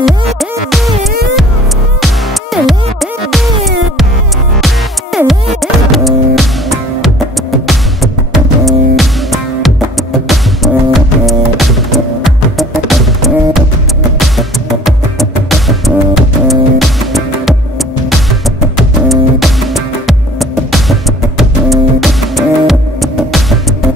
Woo!